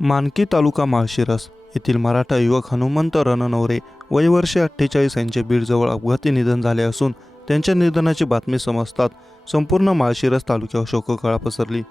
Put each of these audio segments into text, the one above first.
मानकी तालुका माळशिरस येथील मराठा युवक हनुमंत रणनवरे वय वर्षे अठ्ठेचाळीस यांचे बीडजवळ अपघाती निधन झाले असून त्यांच्या निधनाची बातमी समजतात संपूर्ण माळशिरस तालुक्यावर शोककळा पसरली.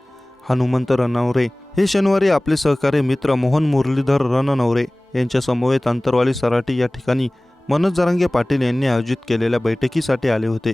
हनुमंत रणनवरे हे शनिवारी आपले सहकारी मित्र मोहन मुरलीधर रणनवरे यांच्या समवेत अंतरवाली सराटी या ठिकाणी मनोज जरांगे पाटील यांनी आयोजित केलेल्या बैठकीसाठी आले होते.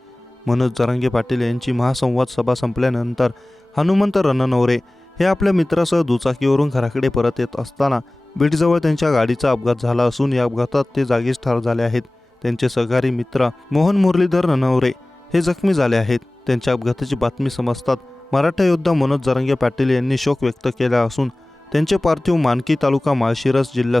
मनोज जरांगे पाटील यांची महासंवाद सभा संपल्यानंतर हनुमंत रणनवरे हे आपल्या मित्रासह दुचाकीवरून घराकडे परत येत असताना बीडजवळ त्यांच्या गाडीचा अपघात झाला असून या अपघातात ते जागीच ठार झाले आहेत. त्यांचे सहकारी मित्र मोहन मुरलीधर ननवरे हे जखमी झाले आहेत. त्यांच्या अपघाताची बातमी समजतात मराठा योद्धा मनोज जरंगे पाटील यांनी शोक व्यक्त केला असून त्यांचे पार्थिव मानकी तालुका माळशिरस जिल्हा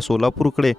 सोलापूरकडे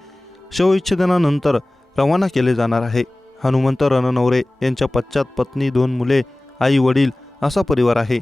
शवविच्छेदनानंतर रवाना केले जाणार आहे. हनुमंत रणनवरे यांच्या पश्चात पत्नी दोन मुले आई वडील असा परिवार आहे.